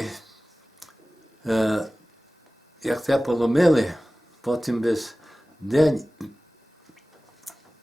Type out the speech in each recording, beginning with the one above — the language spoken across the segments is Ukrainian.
І е, як те поломили, потім без день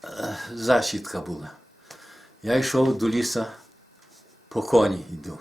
е, защітка була. Я йшов до ліса по коні йду.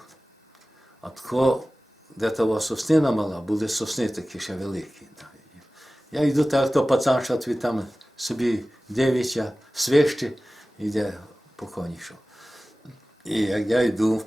А тако, де того соснина мала, були сосни такі ще великі. Я йду так, то пацан, що твій там собі дивиться, свище, йде по коні йшов. І як я йду,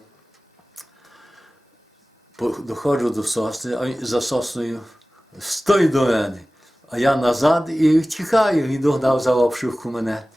доходжу до сосни, а за сосною стой до мене. А я назад і втікаю, і догнав за обшивку мене,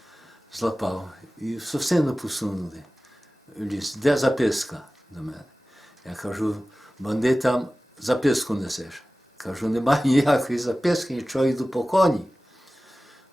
злапав. І сосину посунули в ліс. Де записка до мене? Я кажу, бандитам записку несеш. Кажу, немає ніякої записки, нічого йду по коні.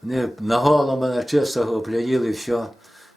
Вони наголо мене чисто обляїли, все,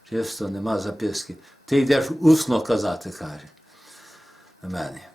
чисто нема записки. Ти йдеш усно казати, каже на мене.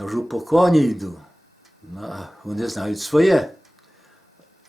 Кажу, по коні йду. Ну, а вони знають своє.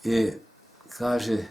І каже,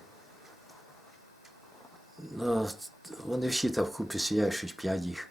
ну, вони всі там вкупі сидять, щось п'ять їх.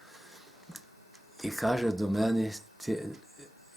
І каже до мене, ти,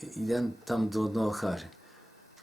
йде там до одного каже,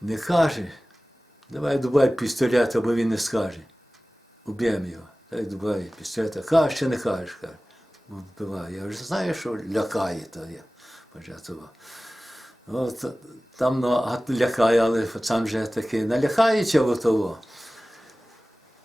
не каже, давай добавь пістолет, або він не скаже. Уб'ємо його. Дай добавай пістолет. Каже, ще не кажеш, каже. Вбиває. Я вже знаю, що лякає то я пожартував. От, там ну, лякає, але пацан вже таки налякається в того.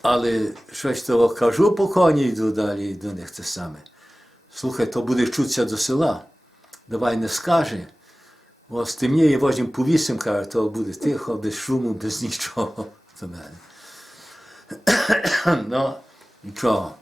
Але щось того кажу по коні йду далі до них те саме. Слухай, то буде чутися до села. Давай не скаже. О, стемніє, потім повісим, каже, то буде тихо, без шуму, без нічого до мене. ну, нічого.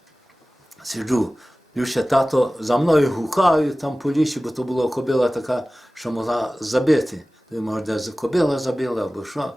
Сиджу. Люся тато за мною гукають там по лісі, бо то була кобила така, що могла забити. То може, де кобила забила або що.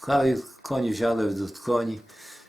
Гукають, коні взяли, ведуть коні.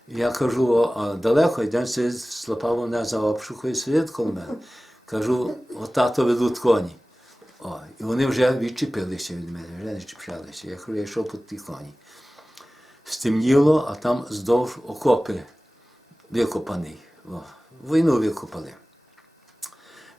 І я кажу, а далеко, йдемо сидить, слапав мене за обшукою сидить коло мене. Кажу, о, тато ведуть коні. О, і вони вже відчепилися від мене, вже не чіплялися. Я кажу, я йшов по ті коні. Стемніло, а там здовж окопи викопаний. О, війну викопали.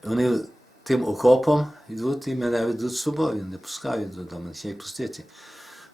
Вони тим окопом йдуть і мене ведуть з собою, не пускають додому, не хочуть пустити.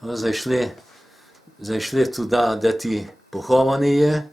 О, зайшли, зайшли туди, де ті поховані є.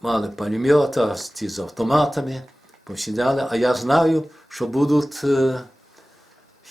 Мали пулемета, ті з автоматами, посідали, а я знаю, що будуть е,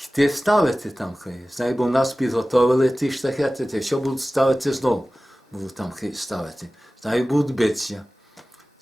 йти ставити там. Знаю, бо нас підготовили ті штахети, ті, що будуть ставити знову, будуть там ставити. Знаю, будуть битися.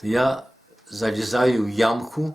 То я залізаю в ямку,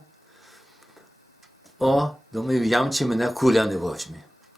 о, думаю, в ямці мене куля не возьме.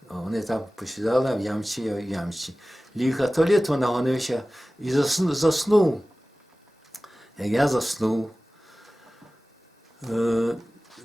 Вони там посідали, в ямці, я в ямці. Ліг, а то літо нагонився і засну- заснув. Як я заснув, е,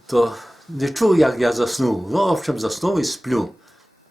то не чув, як я заснув. Ну, в общем, заснув і сплю.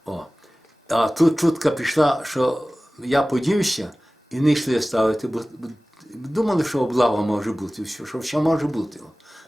О. А тут чутка пішла, що я подівся і не йшли ставити, бо думали, що облава може бути, що, ще може бути.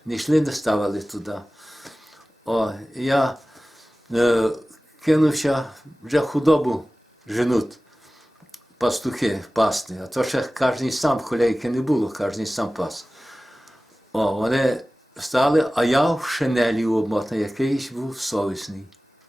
Не йшли, не ставили туди. О, я е, кинувся вже худобу женуть пастухи пасти, а то ще кожен сам холейки не було, кожен сам пас. О, вони стали, а я в шинелі обмотаний, якийсь був совісний.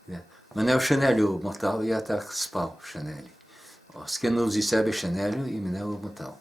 Е, Мене в шинелі обмотав, я так спав в шинелі. О, скинув зі себе шинелю і мене обмотав.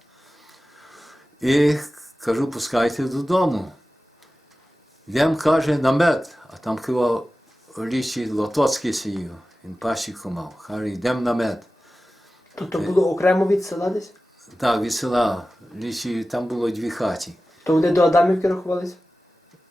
І кажу, пускайте додому. Йдемо, каже, намет, а там кива лісі Лотоцький сидів, він пасіку мав. Каже, йдемо намет. То то було окремо від села десь? Так, від села, в там було дві хаті. То вони до Адамівки рахувалися?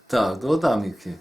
Так, до Адамівки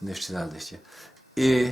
вони ще. І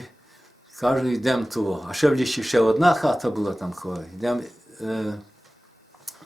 кажу, йдемо того. А ще в лісі ще одна хата була там кого. Йдемо е,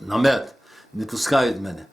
намет, не пускають мене.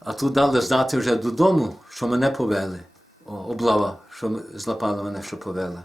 А тут дали знати вже додому, що мене повели. Облава, що злапала мене, що повела.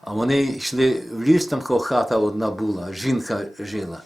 А вони йшли в ліс, там кого хата одна була, жінка жила.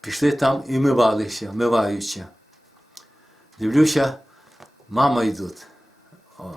Пішли там і мивалися, миваються. Дивлюся, мама йдуть. О.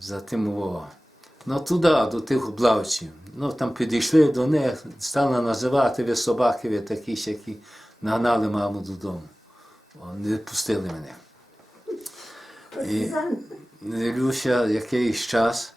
За тим о. Ну туди, до тих облавців. Ну там підійшли до них, стали називати ви собаки, ви такі сякі, нагнали маму додому. О, не пустили мене. І, дивлюся, якийсь час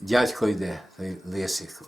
дядько йде, той Лисик.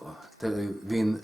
Він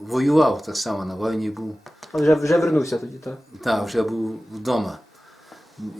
воював так само на війні був. А вже, вже вернувся тоді, так? Так, вже був вдома.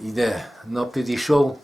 Йде. Ну, підійшов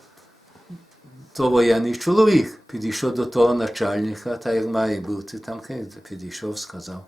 то воєнний чоловік, підійшов до того начальника, та як має бути там, підійшов, сказав.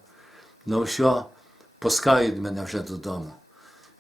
Ну що, пускають мене вже додому.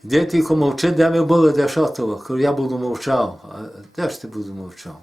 Де тільки мовчи, де ми були, де? Кажу, Я буду мовчав. А де ж ти буду мовчав?